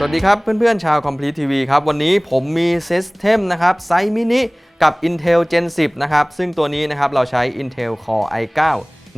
สวัสดีครับเพื่อนๆชาว Complete TV ครับ วันนี้ผมมี System นะครับไซส์มินิกับ Intel Gen 10 นะครับ ซึ่งตัวนี้นะครับเราใช้ Intel Core i9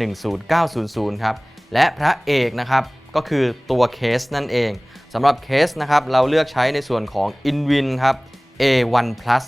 10900 ครับ และพระเอกนะครับ ก็คือตัวเคสนั่นเองสำหรับเคสนะครับ เราเลือกใช้ในส่วนของ Inwin ครับ A1 Plus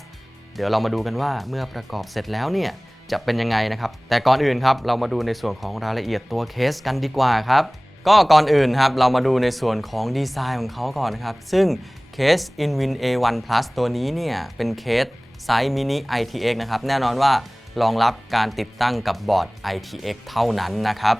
เดี๋ยวเรามาดูกันว่าเมื่อประกอบเสร็จแล้วเนี่ยจะเป็นยังไงนะครับ แต่ก่อนอื่นครับเรามาดูในส่วนของรายละเอียดตัวเคสกันดีกว่าครับ ก็ก่อนอื่นครับเรามาดูในส่วนของดีไซน์ของเขาก่อนนะครับ ซึ่งเคส Inwin A1 Plus ตัวนี้เนี่ยเป็นเคสไซส์ mini ITX นะครับ แน่นอนว่ารองรับการติดตั้งกับบอร์ด ITX เท่านั้นนะครับ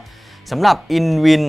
สำหรับ Inwin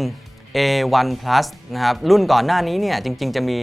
A1 Plus นะครับรุ่นก่อนหน้านี้เนี่ยจริง ๆ จะมี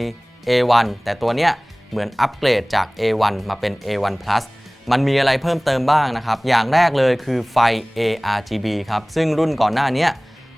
A1 แต่ตัวเนี้ยเหมือนอัปเกรดจาก A1 มาเป็น A1 Plus มันมีอะไรเพิ่มเติมบ้างนะครับ อย่างแรกเลยคือไฟ ARGB ครับ ซึ่งรุ่นก่อนหน้านี้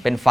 เป็นไฟ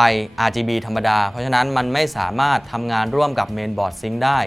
RGB ธรรมดา เพราะฉะนั้นมันไม่สามารถทำงานร่วมกับ Mainboard Sync ได้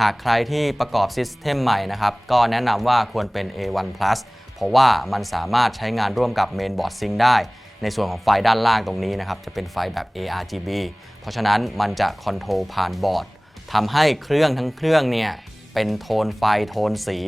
หากใครที่ประกอบซิสเต็มใหม่นะครับ ก็แนะนำว่าควรเป็น A1 Plus เพราะว่ามันสามารถใช้งานร่วมกับ Mainboard Sync ได้ ในส่วนของไฟด้านล่างตรงนี้นะครับ จะเป็นไฟแบบ ARGB เพราะฉะนั้นมันจะคอนโทรลผ่านบอร์ดทำให้เครื่องทั้งเครื่องเนี่ยเป็นโทนไฟโทนสี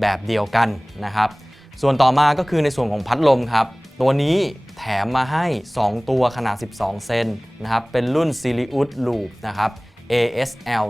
แบบเดียวกันนะครับ ส่วนต่อมาก็คือในส่วนของพัดลมครับ ตัวนี้ แถมมาให้ 2 ตัวขนาด 12 เซนนะครับ เป็นรุ่น Sirius Loop นะครับ ASL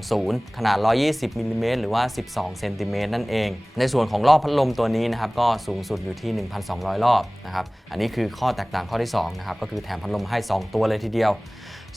120 ขนาด 120มิลลิเมตรหรือว่า 12 เซนติเมตรนั่นเอง ในส่วนของรอบพัดลมตัวนี้นะครับ ก็สูงสุดอยู่ที่ 1,200 รอบนะครับ อันนี้คือข้อแตกต่างข้อที่ 2 นะครับ ก็คือแถมพัดลมให้ 2 ตัวเลยทีเดียว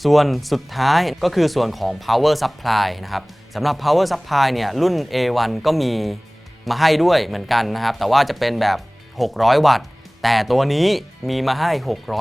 ส่วนสุดท้ายก็คือส่วนของ power supply นะครับสำหรับ power supply เนี่ย รุ่น A1 ก็มีมาให้ด้วยเหมือนกันนะครับ แต่ว่าจะเป็นแบบ 600 วัตต์ แต่ตัวนี้มีมาให้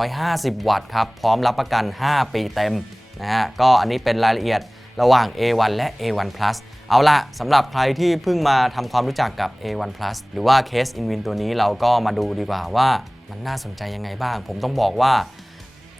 650 วัตต์ครับ พร้อมรับประกัน 5 ปีเต็มนะฮะ ก็อันนี้เป็นรายละเอียดระหว่าง A1 และ A1 Plus เอาละสำหรับใครที่เพิ่งมาทำความรู้จักกับ A1 Plus หรือว่า Case Inwin ตัวนี้เราก็มาดูดีกว่าว่ามันน่าสนใจยังไงบ้าง ผมต้องบอกว่า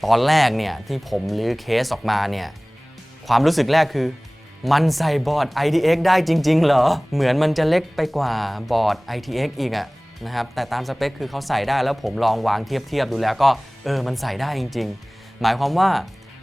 ตอนแรกเนี่ยที่ผมลื้อเคสออกมาเนี่ยความรู้สึกแรกคือมันใส่บอร์ด ITX ได้จริง ๆ เหรอ เหมือนมันจะเล็กไปกว่าบอร์ด ITX อีกอะ นะครับแต่ตามสเปคคือเขาใส่ได้แล้วผมลองวางเทียบๆดูแล้วก็เออมันใส่ได้จริง ๆ หมายความว่า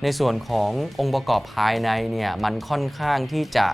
ในส่วนขององค์ประกอบภายในเนี่ยมันค่อนข้างที่จะ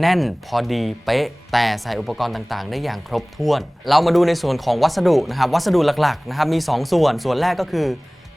แน่นพอดีเป๊ะ แต่ใส่อุปกรณ์ต่างๆ ได้อย่างครบถ้วน เรามาดูในส่วนของวัสดุนะครับ วัสดุหลักๆนะครับมี 2 ส่วนส่วนแรกก็คือ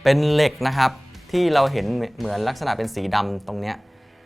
เป็นเหล็กนะครับ ที่เราเห็นเหมือนลักษณะเป็นสีดำตรงเนี้ย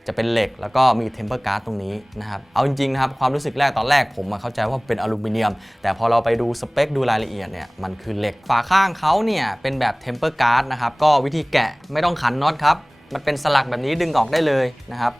จะเป็นเหล็กแล้วก็มีเทมเปอร์การ์ดตรงนี้นะครับเอาจริงๆนะครับความรู้สึกแรกตอนแรกผมมาเข้าใจว่าเป็นอลูมิเนียม แต่พอเราไปดูสเปคดูรายละเอียดเนี่ยมันคือเหล็กฝาข้างเขาเนี่ยเป็นแบบเทมเปอร์การ์ดนะครับก็วิธีแกะไม่ต้องขันน็อตครับมันเป็นสลักแบบนี้ดึงออกได้เลยนะครับ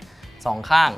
สองข้าง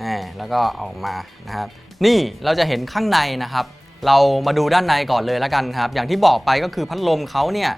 อ่แล้วก็ออกมานะครับนี่เราจะเห็นข้างในนะครับ เรามาดูด้านในก่อนเลยแล้วกันครับ อย่างที่บอกไปก็คือพัดลมเขาเนี่ย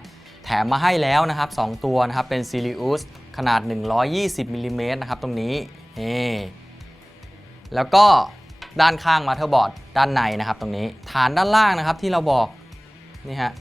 แถมมาให้แล้วนะครับ 2 ตัวนะครับเป็น Sirius ขนาด 120มิลลิเมตรนะครับตรงนี้นี่แล้วก็ด้านข้างมาเทอร์บอร์ดด้านในนะครับตรงนี้ฐานด้านล่างนะครับที่เราบอกนี่ฮะ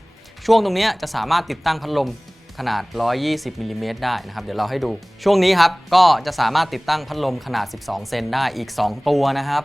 ช่วงตรงนี้จะสามารถติดตั้งพัดลมขนาด 120มิลลิเมตรได้นะครับ เดี๋ยวเราให้ดู ช่วงนี้ครับ ก็จะสามารถติดตั้งพัดลมขนาด 12 เซนได้อีก 2 ตัวนะครับ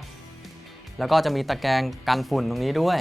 แล้วก็จะมีตะแกรงกันฝุ่นตรงนี้ด้วย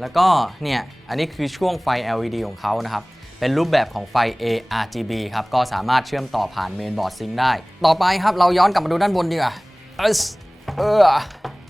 แล้วก็เนี่ย อันนี้คือช่วงไฟ LED ของเขานะครับ เป็นรูปแบบของไฟ ARGB ครับ ก็สามารถเชื่อมต่อผ่านเมนบอร์ดซิงได้ ต่อไปครับ เราย้อนกลับมาดูด้านบนดีกว่าเอออ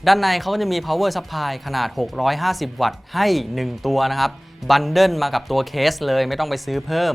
ด้านในเขาก็จะมี power supply ขนาด 650 วัตต์ให้ 1 ตัวนะครับ บันเดิลมากับตัวเคสเลยไม่ต้องไปซื้อเพิ่ม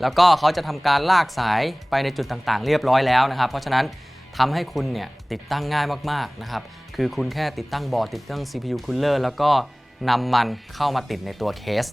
แล้วก็เขาจะทำการลากสายไปในจุดต่างๆ เรียบร้อยแล้วนะครับ เพราะฉะนั้นทำให้คุณเนี่ยติดตั้งง่ายมากๆนะครับ คือคุณแค่ติดตั้งบอร์ดติดตั้ง CPU cooler แล้วก็นำมันเข้ามาติดในตัวเคส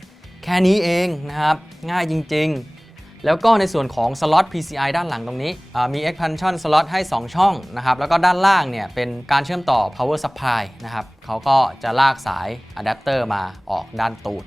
แค่นี้เองนะครับ ง่ายจริง ๆ แล้วก็ในส่วนของสล็อต PCI ด้านหลังตรงนี้มี expansion slot ให้ 2 ช่องนะครับ แล้วก็ด้านล่างเนี่ยเป็นการเชื่อมต่อ power supply นะครับเขาก็จะลากสายอะแดปเตอร์มาออกด้านตูด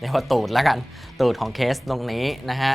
เรียกว่าตูดแล้วกัน ตูดของเคสตรงนี้นะฮะ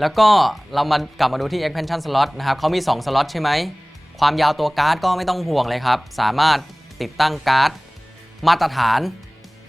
แล้วก็เรามากลับมาดูที่ expansion slot นะครับเขามี 2 สล็อตใช่ไหม ความยาวตัวการ์ดก็ไม่ต้องห่วงเลยครับ สามารถติดตั้งการ์ดมาตรฐาน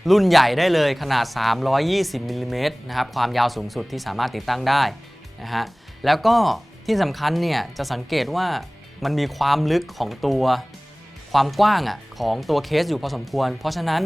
รุ่นใหญ่ได้เลยขนาด 320มิลลิเมตรนะครับความยาวสูงสุดที่สามารถติดตั้งได้นะฮะแล้วก็ที่สำคัญเนี่ยจะสังเกตว่ามันมีความลึกของตัวความกว้างอะของตัวเคสอยู่พอสมควร เพราะฉะนั้น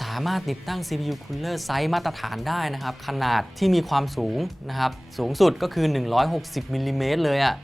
สามารถติดตั้ง CPU cooler ไซส์มาตรฐานได้นะครับ ขนาดที่มีความสูงนะครับ สูงสุดก็คือ 160มิลลิเมตรเลยอะ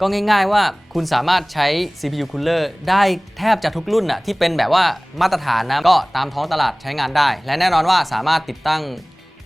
ก็ง่ายๆว่าคุณสามารถใช้ CPU cooler ได้แทบจะทุกรุ่นอะที่เป็นแบบว่ามาตรฐานนะ ก็ตามท้องตลาดใช้งานได้ และแน่นอนว่าสามารถติดตั้ง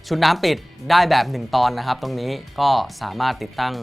ชุดน้ำปิดได้แบบ 1 ตอนนะครับ ตรงนี้ก็สามารถติดตั้ง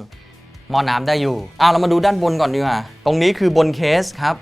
หม้อน้ำได้อยู่อะเรามาดูด้านบนก่อนดีกว่า ตรงนี้คือบนเคสครับ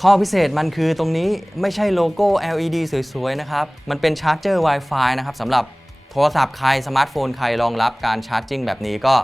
ข้อพิเศษมันคือตรงนี้ไม่ใช่โลโก้ LED สวยๆนะครับ มันเป็นชาร์จเจอร์ Wi-Fi นะครับสำหรับโทรศัพท์ใครสมาร์ทโฟนใครรองรับการชาร์จจิ้งแบบนี้ก็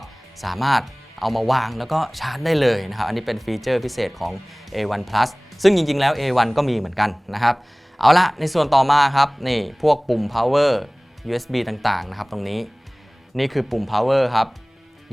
สามารถ เอามาวางแล้วก็ชาร์จได้เลยนะครับ อันนี้เป็นฟีเจอร์พิเศษของ A1 Plus ซึ่งจริง ๆ แล้ว A1 ก็มีเหมือนกันนะครับ เอาละในส่วนต่อมาครับ นี่พวกปุ่ม power USB ต่างๆ นะครับ ตรงนี้ นี่คือปุ่ม power ครับ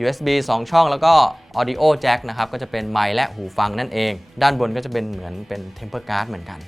USB 2 ช่องแล้วก็ audio jack นะครับ ก็จะเป็นไมค์และหูฟังนั่นเอง ด้านบนก็จะเป็นเหมือนเป็น temper guard เหมือนกัน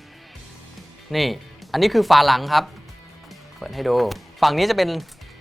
นี่ อันนี้คือฝาหลังครับ เปิดให้ดู ฝั่งนี้จะเป็น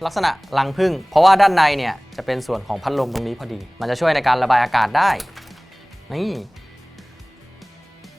ลักษณะรังพึ่งเพราะว่าด้านในเนี่ยจะเป็นส่วนของพัดลมตรงนี้พอดี มันจะช่วยในการระบายอากาศได้ นี่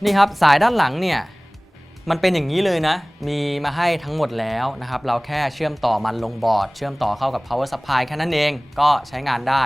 นี่ครับสายด้านหลังเนี่ยมันเป็นอย่างนี้เลยนะ มีมาให้ทั้งหมดแล้วนะครับ เราแค่เชื่อมต่อมันลงบอร์ด เชื่อมต่อเข้ากับ power supply แค่นั้นเองก็ใช้งานได้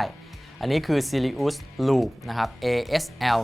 อันนี้คือ Sirius Loop นะครับ ASL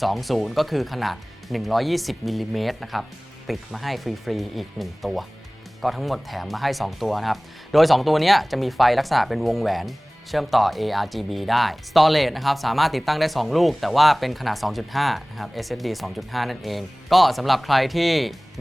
120ก็คือขนาด 120มิลลิเมตรนะครับ ติดมาให้ฟรี ๆ อีก 1 ตัว ก็ทั้งหมดแถมมาให้ 2 ตัวนะครับ โดย 2 ตัวนี้จะมีไฟลักษณะเป็นวงแหวนเชื่อมต่อ ARGB ได้ Storage นะครับสามารถติดตั้งได้ 2 ลูก แต่ว่าเป็นขนาด 2.5 นะครับ SSD 2.5 นั่นเอง ก็สำหรับใครที่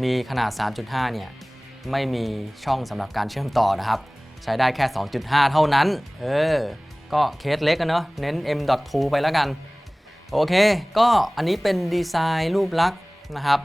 มีขนาด 3.5 เนี่ย ไม่มีช่องสำหรับการเชื่อมต่อนะครับ ใช้ได้แค่ 2.5 เท่านั้น เออ ก็เคสเล็กกันเนาะ เน้น M.2 ไปแล้วกัน โอเค ก็อันนี้เป็นดีไซน์รูปลักษณ์นะครับ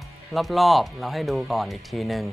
รอบๆ เราให้ดูก่อนอีกทีหนึ่ง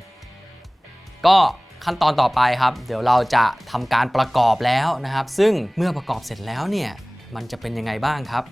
ก็ขั้นตอนต่อไปครับ เดี๋ยวเราจะทำการประกอบแล้วนะครับ ซึ่งเมื่อประกอบเสร็จแล้วเนี่ยมันจะเป็นยังไงบ้างครับ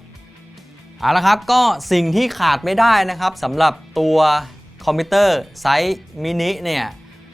เอาละครับก็สิ่งที่ขาดไม่ได้นะครับสำหรับตัวคอมพิวเตอร์ไซส์มินิเนี่ย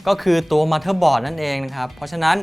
ก็คือตัวมั t เ e r b o a r d นั่นเองนะครับ เพราะฉะนั้น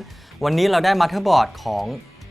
วันนี้เราได้มั t เ e r b o a r d ของ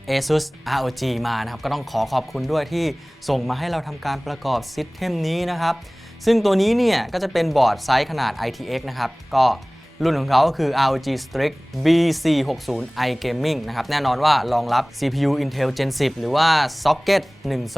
ASUS ROG มานะครับ ก็ต้องขอขอบคุณด้วยที่ส่งมาให้เราทำการประกอบซิสเทมนี้นะครับ ซึ่งตัวนี้เนี่ยก็จะเป็นบอร์ดไซส์ขนาด ITX นะครับ ก็ รุ่นของเขาก็คือ ROG Strix B460 iGaming นะครับ แน่นอนว่ารองรับ CPU Intel Gen 10 หรือว่า Socket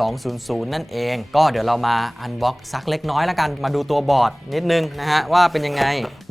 1200 นั่นเอง ก็เดี๋ยวเรามา unbox สักเล็กน้อยแล้วกัน มาดูตัวบอร์ดนิดนึงนะฮะ ว่าเป็นยังไง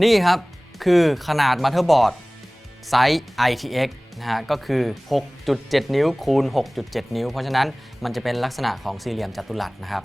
นี่ครับ คือขนาด motherboard ไซส์ ITX นะฮะก็คือ 6.7 นิ้วคูณ 6.7 นิ้ว เพราะฉะนั้นมันจะเป็นลักษณะของสี่เหลี่ยมจัตุรัสนะครับ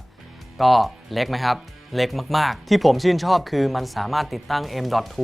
ก็เล็กไหมครับ เล็กมาก ๆ ที่ผมชื่นชอบคือมันสามารถติดตั้ง M.2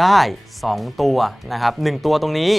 ได้ 2 ตัวนะครับ1ตัวตรงนี้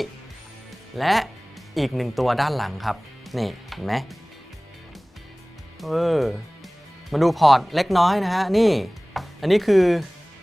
และอีก 1 ตัวด้านหลังครับ นี่เห็นไหมเออมาดูพอร์ตเล็กน้อยนะฮะ นี่ อันนี้คือ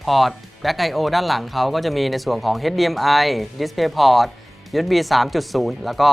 พอร์ต Back I/O ด้านหลังเขาก็จะมีในส่วนของ HDMI DisplayPort USB 3.0 แล้วก็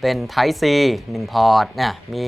เป็น Type C 1 พอร์ตนี่ยมี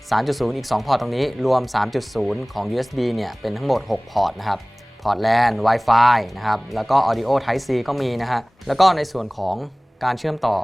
3.0 อีก 2 พอร์ตตรงนี้ รวม 3.0 ของ USB เนี่ย เป็นทั้งหมด 6 พอร์ตนะครับ พอร์ต LAN Wi-Fi นะครับ แล้วก็ Audio Type C ก็มีนะฮะ แล้วก็ในส่วนของการเชื่อมต่อ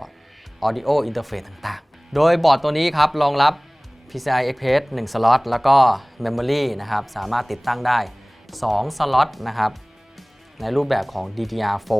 Audio Interface ต่างๆ โดยบอร์ดตัวนี้ครับรองรับ PCI Express 1สล็อตแล้วก็ Memory นะครับ สามารถติดตั้งได้ 2สล็อตนะครับ ในรูปแบบของ DDR4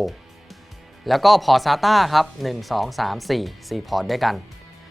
แล้วก็พอร์ต SATA ครับ 1 2 3 4 4 พอร์ตด้วยกัน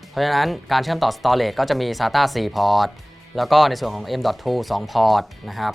เพราะฉะนั้นการเชื่อมต่อ storage ก็จะมี SATA 4 พอร์ต แล้วก็ในส่วนของ M.2 2 พอร์ตนะครับ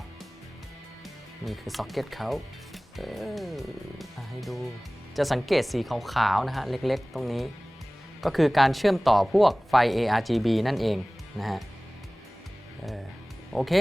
นี่คือ socket เขาเออให้ดู จะสังเกตสีขาวๆนะฮะ เล็กๆ ตรงนี้ ก็คือการเชื่อมต่อพวกไฟ ARGB นั่นเองนะฮะโอเค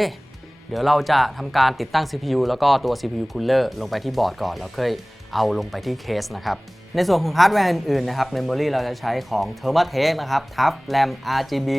เดี๋ยวเราจะทำการติดตั้ง CPU แล้วก็ตัว CPU cooler ลงไปที่บอร์ดก่อน แล้วค่อยเอาลงไปที่เคสนะครับในส่วนของฮาร์ดแวร์อื่นๆนะครับ Memory เราจะใช้ของ Thermaltake นะครับทับ RAM RGB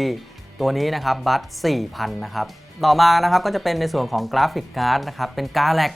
ตัวนี้นะครับบัต4,000 นะครับ ต่อมานะครับก็จะเป็นในส่วนของกราฟิกการ์ดนะครับ เป็น Galax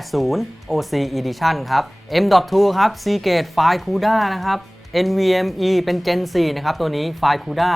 2080 OC Edition ครับ M.2 ครับ Seagate File CUDA นะครับ NVMe เป็น Gen 4 นะครับ ตัวนี้ File CUDA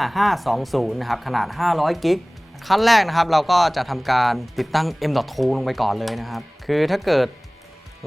520 นะครับ ขนาด 500 กิกขั้นแรกนะครับ เราก็จะทำการติดตั้ง M.2 ลงไปก่อนเลยนะครับ คือถ้าเกิด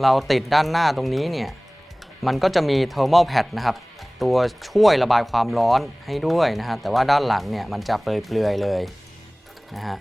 เราติดด้านหน้าตรงนี้เนี่ย มันก็จะมี thermal pad นะครับ ตัวช่วยระบายความร้อนให้ด้วยนะฮะ แต่ว่าด้านหลังเนี่ย มันจะเปลือยๆเลยนะฮะ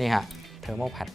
นี่ฮะ thermal pad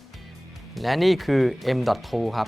และนี่คือ M.2 ครับ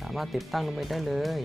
สามารถติดตั้งลงไปได้เลย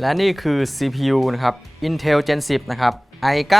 และนี่คือ CPU นะครับ Intel Gen 10 นะครับ i9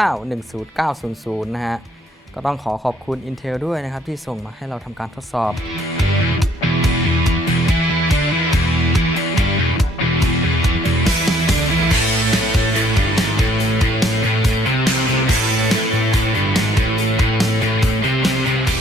10900 นะฮะ ก็ต้องขอขอบคุณ Intel ด้วยนะครับ ที่ส่งมาให้เราทำการทดสอบ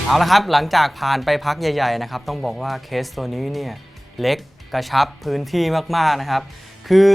เอาละครับหลังจากผ่านไปพักใหญ่ๆนะครับต้องบอกว่าเคสตัวนี้เนี่ยเล็กกระชับพื้นที่มากๆนะครับ คือ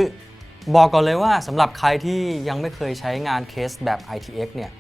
บอกก่อนเลยว่าสำหรับใครที่ยังไม่เคยใช้งานเคสแบบ ITX เนี่ย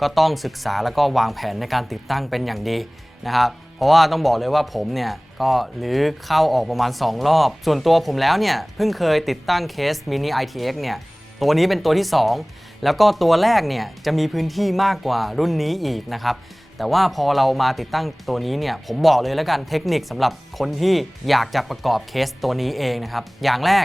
ก็ต้องศึกษาแล้วก็วางแผนในการติดตั้งเป็นอย่างดีนะครับเพราะว่าต้องบอกเลยว่าผมเนี่ยก็หรือเข้าออกประมาณ 2 รอบ ส่วนตัวผมแล้วเนี่ยเพิ่งเคยติดตั้งเคส mini ITX เนี่ยตัวนี้เป็นตัวที่ 2 แล้วก็ตัวแรกเนี่ยจะมีพื้นที่มากกว่ารุ่นนี้อีกนะครับ แต่ว่าพอเรามาติดตั้งตัวนี้เนี่ยผมบอกเลยแล้วกันเทคนิคสำหรับคนที่อยากจะประกอบเคสตัวนี้เองนะครับ อย่างแรก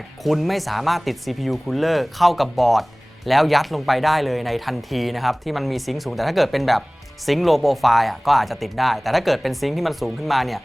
คุณไม่สามารถติด CPU cooler เข้ากับบอร์ด แล้วยัดลงไปได้เลยในทันทีนะครับที่มันมีซิงค์สูง แต่ถ้าเกิดเป็นแบบซิงค์โลโปรไฟล์อะก็อาจจะติดได้ แต่ถ้าเกิดเป็นซิงค์ที่มันสูงขึ้นมาเนี่ย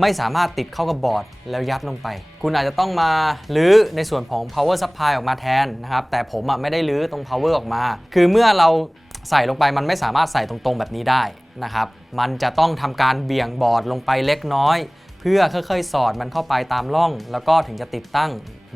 ไม่สามารถติดเข้ากับบอร์ดแล้วยัดลงไป คุณอาจจะต้องมาลื้อในส่วนของ power supply ออกมาแทนนะครับ แต่ผมอะไม่ได้ลื้อตรง power ออกมา คือเมื่อเรา ใส่ลงไปมันไม่สามารถใส่ตรงๆแบบนี้ได้นะครับ มันจะต้องทำการเบี่ยงบอร์ดลงไปเล็กน้อย เพื่อค่อยๆ สอดมันเข้าไปตามร่อง แล้วก็ถึงจะติดตั้ง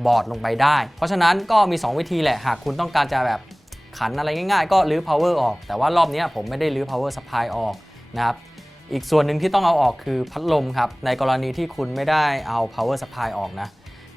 บอร์ดลงไปได้ เพราะฉะนั้นก็มี 2 วิธีแหละหากคุณต้องการจะแบบขันอะไรง่ายๆ ก็รื้อ power ออก แต่ว่ารอบนี้ผมไม่ได้รื้อ power supply ออกนะครับอีกส่วนหนึ่งที่ต้องเอาออกคือพัดลมครับในกรณีที่คุณไม่ได้เอา power supply ออกนะ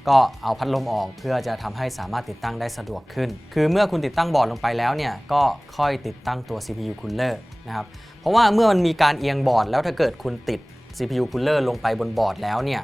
ก็เอาพัดลมออกเพื่อจะทำให้สามารถติดตั้งได้สะดวกขึ้น คือเมื่อคุณติดตั้งบอร์ดลงไปแล้วเนี่ยก็ค่อยติดตั้งตัว CPU cooler นะครับ เพราะว่าเมื่อมันมีการเอียงบอร์ดแล้วถ้าเกิดคุณติด CPU cooler ลงไปบนบอร์ดแล้วเนี่ย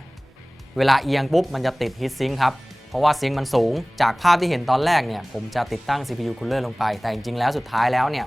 เวลาเอียงปุ๊บมันจะติด heat sink ครับเพราะว่าซิงค์มันสูง จากภาพที่เห็นตอนแรกเนี่ยผมจะติดตั้ง CPU cooler ลงไป แต่จริงๆแล้วสุดท้ายแล้วเนี่ย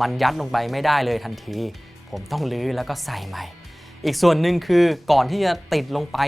มันยัดลงไปไม่ได้เลยทันที ผมต้องรื้อแล้วก็ใส่ใหม่ อีกส่วนหนึ่งคือก่อนที่จะติดลงไป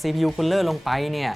CPU cooler ลงไปเนี่ย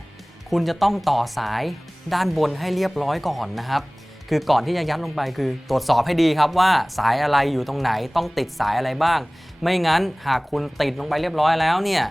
คุณจะต้องต่อสายด้านบนให้เรียบร้อยก่อนนะครับ คือก่อนที่จะยัดลงไปคือตรวจสอบให้ดีครับว่าสายอะไรอยู่ตรงไหนต้องติดสายอะไรบ้าง ไม่งั้นหากคุณติดลงไปเรียบร้อยแล้วเนี่ย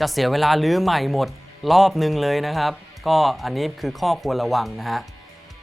จะเสียเวลาลื้อใหม่หมดรอบนึงเลยนะครับ ก็อันนี้คือข้อควรระวังนะฮะ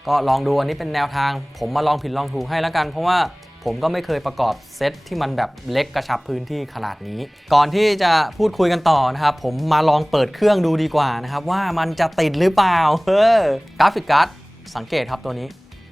ก็ลองดูอันนี้เป็นแนวทาง ผมมาลองผิดลองถูกให้แล้วกัน เพราะว่า ผมก็ไม่เคยประกอบเซตที่มันแบบเล็กกระชับพื้นที่ขนาดนี้ ก่อนที่จะพูดคุยกันต่อนะครับ ผมมาลองเปิดเครื่องดูดีกว่านะครับว่ามันจะติดหรือเปล่าเฮ้อกราฟิกการ์ดสังเกตครับตัวนี้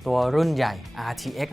ตัวรุ่นใหญ่ RTX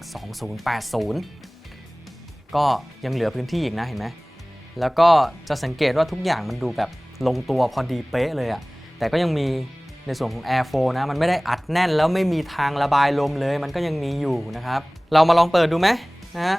2080 ก็ยังเหลือพื้นที่อีกนะเห็นไหมแล้วก็จะสังเกตว่าทุกอย่างมันดูแบบลงตัวพอดีเป๊ะเลยอะแต่ก็ยังมีในส่วนของ Airflow นะ มันไม่ได้อัดแน่นแล้วไม่มีทางระบายลมเลย มันก็ยังมีอยู่นะครับ เรามาลองเปิดดูไหมนะฮะ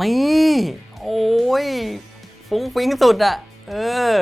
นี่โอ้ยฟุ้งฟิ้งสุดอะเออ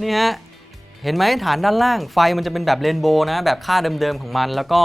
นี่ฮะเห็นไหมฐานด้านล่างไฟมันจะเป็นแบบเรนโบว์นะ แบบค่าเดิมๆของมัน แล้วก็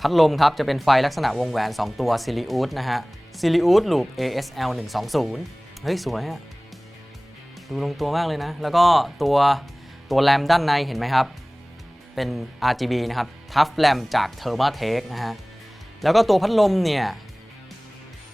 พัดลมครับจะเป็นไฟลักษณะวงแหวน 2 ตัวซิลิอุสนะฮะซิลิอุสลูป ASL 120 เฮ้ย สวยอะดูลงตัวมากเลยนะ แล้วก็ตัวตัวแรมด้านในเห็นไหมครับ เป็น RGB นะครับ Tough RAM จาก Thermaltake นะฮะ แล้วก็ตัวพัดลมเนี่ย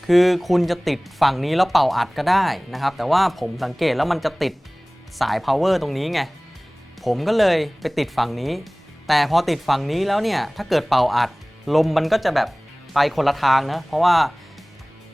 คือคุณจะติดฝั่งนี้แล้วเป่าอัดก็ได้นะครับ แต่ว่าผมสังเกตแล้วมันจะติดสาย power ตรงนี้ไง ผมก็เลยไปติดฝั่งนี้ แต่พอติดฝั่งนี้แล้วเนี่ย ถ้าเกิดเป่าอัด ลมมันก็จะแบบไปคนละทางนะ เพราะว่า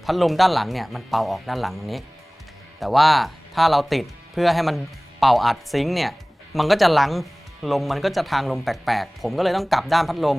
พัดลมด้านหลังเนี่ยมันเป่าออกด้านหลังตรงนี้ แต่ว่าถ้าเราติดเพื่อให้มันเป่าอัดซิงค์เนี่ย มันก็จะลังลมมันก็จะทางลมแปลกๆ ผมก็เลยต้องกลับด้านพัดลม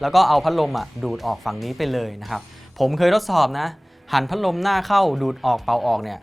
แล้วก็เอาพัดลมอะดูดออกฝั่งนี้ไปเลยนะครับผมเคยทดสอบนะ หันพัดลมหน้าเข้าดูดออกเป่าออกเนี่ย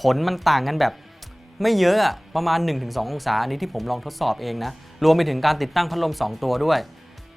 ผลมันต่างกันแบบไม่เยอะอะประมาณ 1-2 องศาอันนี้ที่ผมลองทดสอบเองนะรวมไปถึงการติดตั้งพัดลม 2 ตัวด้วย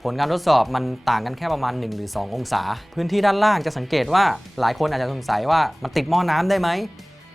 ผลการทดสอบมันต่างกันแค่ประมาณ 1 หรือ 2 องศา พื้นที่ด้านล่างจะสังเกตว่าหลายคนอาจจะสงสัยว่ามันติดหม้อน้ำได้ไหม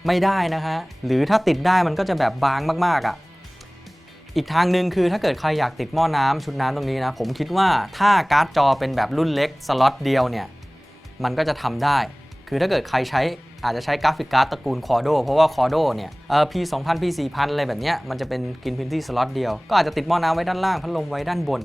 ไม่ได้นะคะหรือถ้าติดได้มันก็จะแบบบางมากๆอะ อีกทางหนึ่งคือถ้าเกิดใครอยากติดหม้อน้ำชุดน้ำตรงนี้นะ ผมคิดว่าถ้าการ์ดจอเป็นแบบรุ่นเล็กสล็อตเดียวเนี่ยมันก็จะทำได้ คือถ้าเกิดใครใช้อาจจะใช้กราฟิกการ์ดตระกูล Cordo เพราะว่า Cordo เนี่ยเอ่อ P 2 0 0 0 P 4 0 0 0อะไรแบบเนี้ยมันจะเป็นกินพื้นที่สล็อตเดียว ก็อาจจะติดหม้อน้ำไว้ด้านล่างพัดลมไว้ด้านบน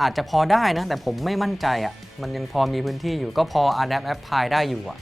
อาจจะพอได้นะ แต่ผมไม่มั่นใจอะมันยังพอมีพื้นที่อยู่ก็พอ Adapt Apply ได้อยู่อะ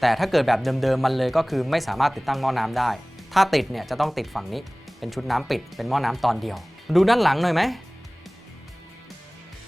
แต่ถ้าเกิดแบบเดิมๆมันเลยก็คือไม่สามารถติดตั้งหม้อน้ำได้ ถ้าติดเนี่ยจะต้องติดฝั่งนี้ เป็นชุดน้ำปิด เป็นหม้อน้ำตอนเดียว ดูด้านหลังหน่อยไหม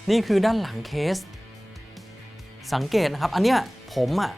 นี่คือด้านหลังเคส สังเกตนะครับ อันเนี้ยผมอะ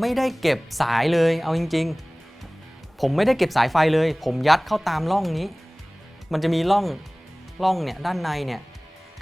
ไม่ได้เก็บสายเลย เอาจริง ๆ ผมไม่ได้เก็บสายไฟเลย ผมยัดเข้าตามร่องนี้ มันจะมีร่องร่องเนี่ยด้านในเนี่ย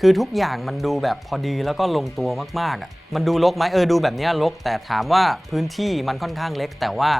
คือทุกอย่างมันดูแบบพอดีแล้วก็ลงตัวมากๆอะ มันดูรกไหมเออดูแบบนี้ยรกแต่ถามว่าพื้นที่มันค่อนข้างเล็ก แต่ว่า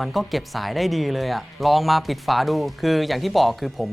มันก็เก็บสายได้ดีเลยอะลองมาปิดฝาดูคืออย่างที่บอกคือผม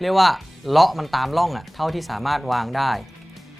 เรียกว่าเลาะมันตามร่องอะเท่าที่สามารถวางได้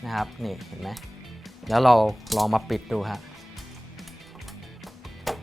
นะครับนี่เห็นไหมแล้วเราลองมาปิดดูฮะ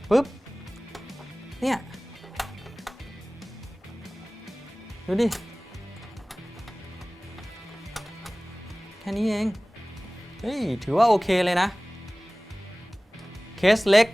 ปึ๊บเนี่ยดูดิ แค่นี้เอง เฮ้ยถือว่าโอเคเลยนะ เคสเล็ก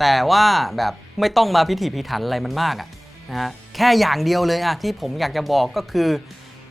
แต่ว่าแบบไม่ต้องมาพิถีพิถันอะไรมันมากอะนะฮะแค่อย่างเดียวเลยอะที่ผมอยากจะบอกก็คือ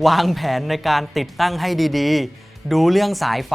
วางแผนในการติดตั้งให้ดีๆ ดูเรื่องสายไฟ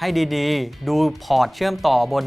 ให้ดีๆ ดูพอร์ตเชื่อมต่อบน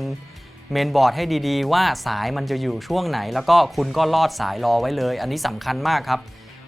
เมนบอร์ดให้ดีๆ ว่าสายมันจะอยู่ช่วงไหน แล้วก็คุณก็ลอดสายรอไว้เลย อันนี้สำคัญมากครับ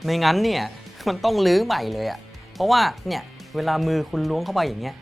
ไม่งั้นเนี่ยมันต้องลื้อใหม่เลยอะเพราะว่าเนี่ยเวลามือคุณล้วงเข้าไปอย่างเงี้ย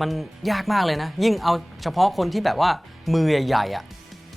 มันยากมากเลยนะ ยิ่งเอาเฉพาะคนที่แบบว่ามือใหญ่ๆอะ่ะ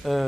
เออ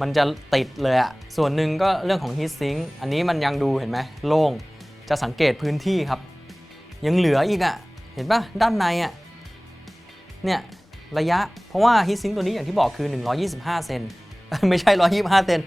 มันจะติดเลยอะ่ะส่วนหนึ่งก็เรื่องของ heat sink อันนี้มันยังดูเห็นไหมโล่งจะสังเกตพื้นที่ครับ ยังเหลืออีกอะ่ะเห็นปะด้านในอะ่ะเนี่ยระยะเพราะว่า heat sink ตัวนี้อย่างที่บอกคือ 125 เซนไม่ใช่ 125 เซน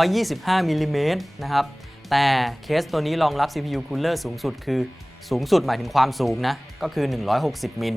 125มิลลิเมตรนะครับ แต่เคสตัวนี้รองรับ CPU cooler สูงสุดคือสูงสุดหมายถึงความสูงนะ ก็คือ 160 มิล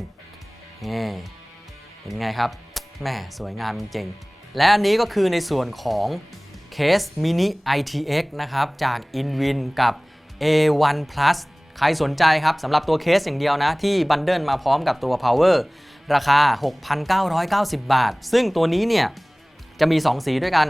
นี่เห็นไงครับแม่สวยงามจริงๆ และอันนี้ก็คือในส่วนของเคส mini ITX นะครับ จาก Inwin กับ A1 Plus ใครสนใจครับสำหรับตัวเคสอย่างเดียวนะ ที่บันเดิลมาพร้อมกับตัว Power ราคา 6,990 บาท ซึ่งตัวนี้เนี่ย จะมี 2 สีด้วยกัน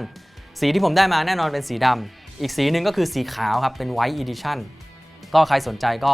สีที่ผมได้มาแน่นอนเป็นสีดำอีกสีหนึ่งก็คือสีขาวครับ เป็น White Edition ก็ใครสนใจก็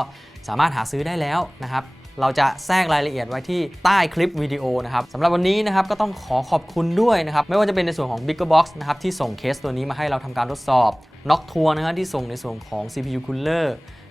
สามารถหาซื้อได้แล้วนะครับ เราจะแทรกรายละเอียดไว้ที่ใต้คลิปวิดีโอนะครับสำหรับวันนี้นะครับก็ต้องขอขอบคุณด้วยนะครับไม่ว่าจะเป็นในส่วนของ Bigger Box นะครับที่ส่งเคสตัวนี้มาให้เราทำการทดสอบ n o c t o u r นะครับที่ส่งในส่วนของ CPU Cooler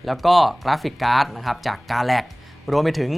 แล้วก็กราฟิกการ์ดนะครับจาก g a l a x รวมไปถึง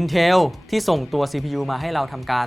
Intel ที่ส่งตัว CPU มาให้เราทำการ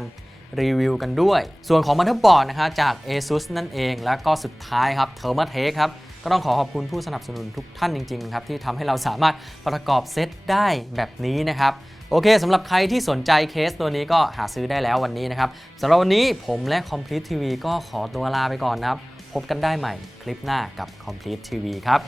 รีวิวกันด้วย ส่วนของ Motherboard นะครับจาก ASUS นั่นเอง แล้วก็สุดท้ายครับ t h e r m a t e ครับ ก็ต้องขอขอบคุณผู้สนับสนุนทุกท่านจริงๆครับที่ทำให้เราสามารถประกอบเซตได้แบบนี้นะครับโอเคสำหรับใครที่สนใจเคสตัวนี้ก็หาซื้อได้แล้ววันนี้นะครับสำหรับวันนี้ผมและ Complete TV ก็ขอตัวลาไปก่อนนะครับ พบกันได้ใหม่คลิปหน้ากับ Complete TV ครับ